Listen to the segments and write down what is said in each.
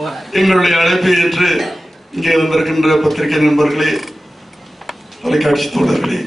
எங்களுடைய அழைப்பை ஏற்று இங்கே வந்திருக்கின்ற பத்திரிகை நண்பர்களே தொலைக்காட்சி தோழர்களே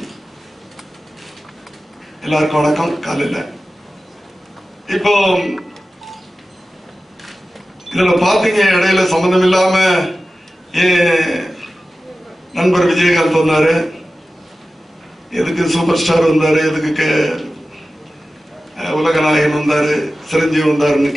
எல்லாருக்கும் வணக்கம். காலையில். இப்போ இதுல பாத்தீங்க இடையில சம்பந்தம் இல்லாம ஏன் நண்பர் விஜயகாந்த் வந்தாரு. எதுக்கு சூப்பர் ஸ்டார் வந்தாரு எதுக்கு உலகநாயகன் வந்தாரு சிரஞ்சீவி வந்தாருன்னு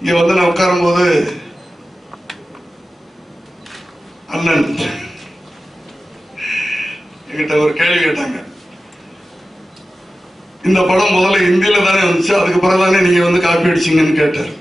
இங்க வந்து நான் உட்காரும் போது அண்ணன் என்கிட்ட ஒரு கேள்வி கேட்டாங்க. இந்த படம் முதல்ல இந்தியில தானே வந்துச்சு அதுக்கு பிறகு தானே நீங்க வந்து காப்பி அடிச்சீங்கன்னு கேட்டார்.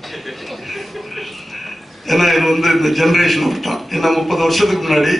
ஏன்னா இது வந்து இந்த ஜெனரேஷன் விட்டான் ஏன்னா முப்பது வருஷத்துக்கு முன்னாடி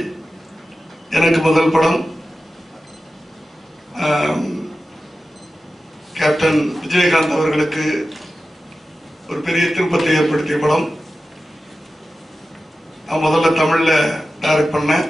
எனக்கு முதல் படம் கேப்டன் விஜயகாந்த் அவர்களுக்கு ஒரு பெரிய திருப்பத்தை ஏற்படுத்திய படம். நான் முதல்ல தமிழ்ல டைரக்ட் பண்ணேன்.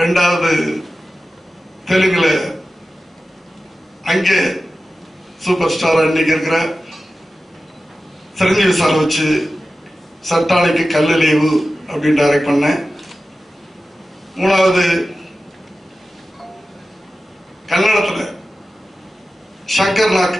ரெண்டாவது தெலுங்குல அங்கே சூப்பர் ஸ்டார் இன்னைக்கு இருக்கிற சிரஞ்சீவி சார் வச்சு சட்டாளைக்கு கல்லலீவு அப்படின்னு டைரக்ட் பண்ணேன். மூணாவது கன்னடத்துல சங்கர் நாக்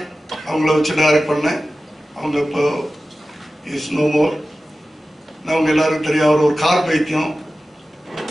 அவங்கள வச்சு டைரக்ட் பண்ணேன். அவங்க இப்போ இஸ் நோ மோர் அவங்க எல்லாருக்கும் தெரியும் அவர் ஒரு கார் பைத்தியம்.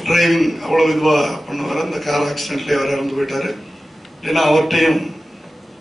டிரைவிங் அவ்வளோ இதுவாக பண்ணுவார். அந்த கார் ஆக்சிடென்ட்லேயே அவர் இறந்து போயிட்டாரு. ஏன்னா அவர்கிட்டையும்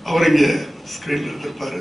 அவர் இங்கே ஸ்க்ரீனில் இருந்திருப்பார்.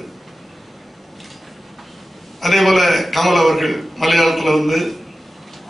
அதே போல கமல் அவர்கள் மலையாளத்தில் வந்து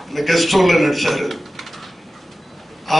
இந்த கெஸ்ட் ரோலில் நடித்தார்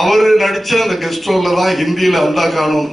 அவர் நடித்த அந்த கெஸ்ட் ரோலில் தான் ஹிந்தியில் அந்தா காணும்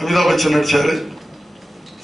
அமிதாப் பச்சன் நடித்தார்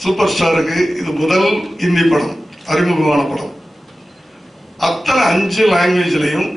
சூப்பர் ஸ்டாருக்கு இது முதல் ஹிந்தி படம் அறிமுகமான படம். அத்தனை அஞ்சு லாங்குவேஜ்லையும்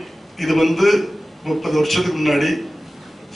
இது வந்து முப்பது வருஷத்துக்கு முன்னாடி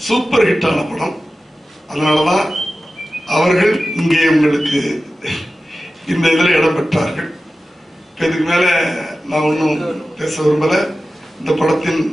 சூப்பர் ஹிட்டான படம். அதனாலதான் அவர்கள் இங்கே உங்களுக்கு இந்த இதில் இடம் பெற்றார்கள். இதுக்கு மேல நான் ஒன்றும் பேச விரும்பல. இந்த படத்தின்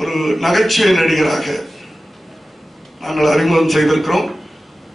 ஒரு நகைச்சுவை நடிகராக நாங்கள் அறிமுகம் செய்திருக்கிறோம்.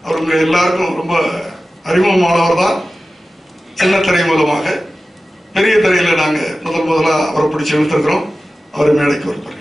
அவர் எல்லாருக்கும் ரொம்ப அறிமுகமானவர் தான் சின்ன திரை மூலமாக பெரிய திரையில நாங்கள் முதல் முதலாக அவரை பிடிச்சி இழுத்திருக்கிறோம். அவர் மேடைக்கு வருவார்.